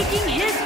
Making his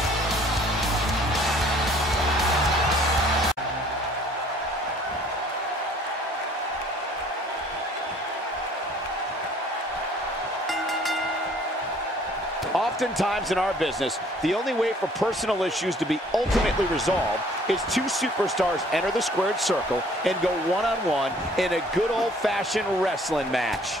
Oftentimes in our business, the only way for personal issues to be ultimately resolved is two superstars enter the squared circle and go one-on-one -on -one in a good old-fashioned wrestling match.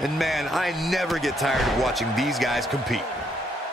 And man, I never get tired of watching these guys compete.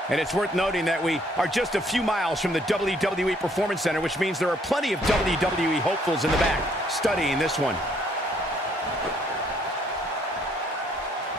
And it's worth noting that we are just a few miles from the WWE Performance Center, which means there are plenty of WWE hopefuls in the back studying this one.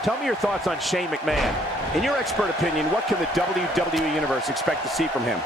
Tell me your thoughts on Shane McMahon. In your expert opinion, what can the WWE Universe expect to see from him?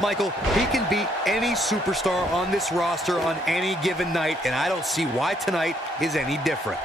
Michael, he can beat any superstar on this roster on any given night, and I don't see why tonight is any different.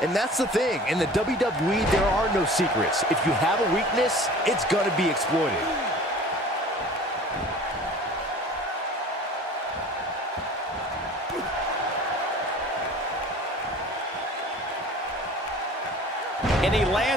And that's the thing. In the WWE, there are no secrets. If you have a weakness, it's going to be exploited.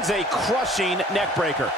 Lands a crushing neckbreaker.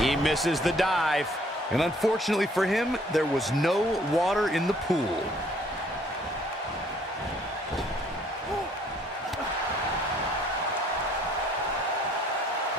He misses the dive. And unfortunately for him, there was no water in the pool.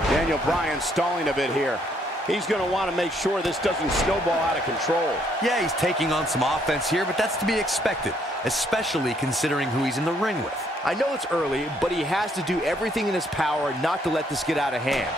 Daniel Bryan stalling a bit here. He's going to want to make sure this doesn't snowball out of control. Yeah, he's taking on some offense here, but that's to be expected, especially considering who he's in the ring with. I know it's early, but he has to do everything in his power not to let this get out of hand.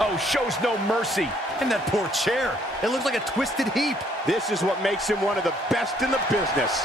Oh, shows no mercy. And that poor chair. It looks like a twisted heap. This is what makes him one of the best in the business.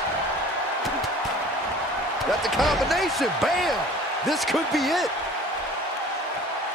That's a combination. Bam! This could be it.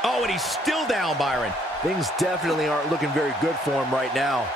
Oh, and he's still down, Byron. Things definitely aren't looking very good for him right now.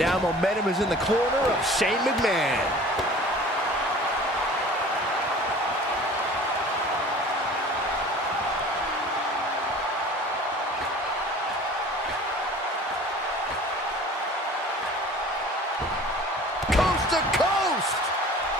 Now momentum is in the corner of Shane McMahon. Coast to coast!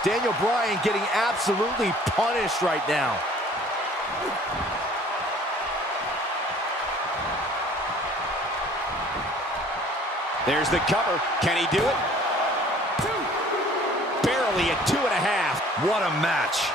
Daniel Bryan getting absolutely punished right now. There's the cover. Can he do it? Barely at two and a half. What a match.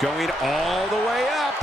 Going all the way up.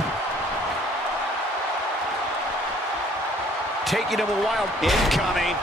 Taking him a while. Incoming.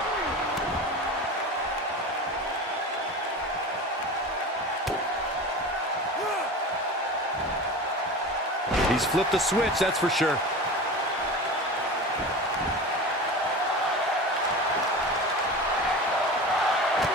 He's flipped the switch, that's for sure.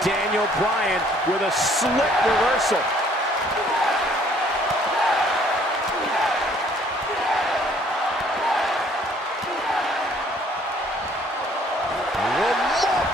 Daniel Bryan with a slick reversal.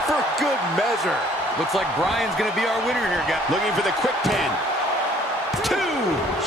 For good measure. Looks like Bryan's going to be our winner here, guys. Looking for the quick pin. Two.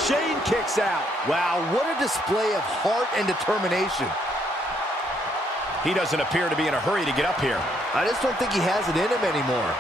Shane kicks out. Wow, what a display of heart and determination. He doesn't appear to be in a hurry to get up here. I just don't think he has it in him anymore.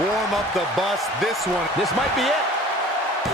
Warm up the bus. This one. This might be it.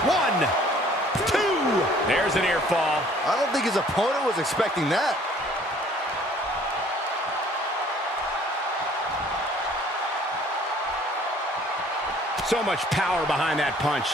One, two. There's a near fall. I don't think his opponent was expecting that. So much power behind that punch.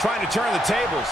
Trying to turn the tables.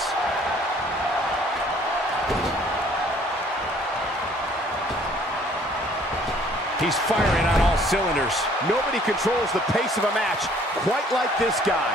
He's firing on all cylinders. Nobody controls the pace of a match quite like this guy.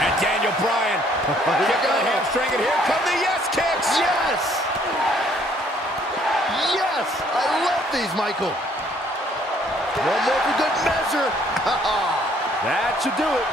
And Daniel Bryan. Kick on the hamstring, and here come the yes kicks. Yes! Yes! I love these, Michael. One more for good measure. That should do it.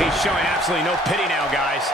He's showing absolutely no pity now, guys.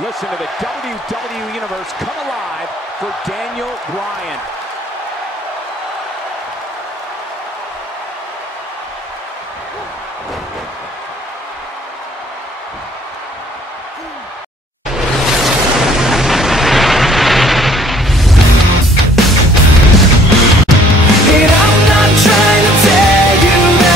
Listen to the WWE Universe come alive for Daniel Bryan.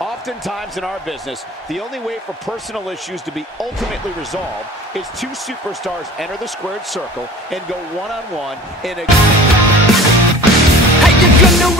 Oftentimes in our business, the only way for personal issues to be ultimately resolved is two superstars enter the squared circle and go one-on-one in a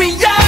How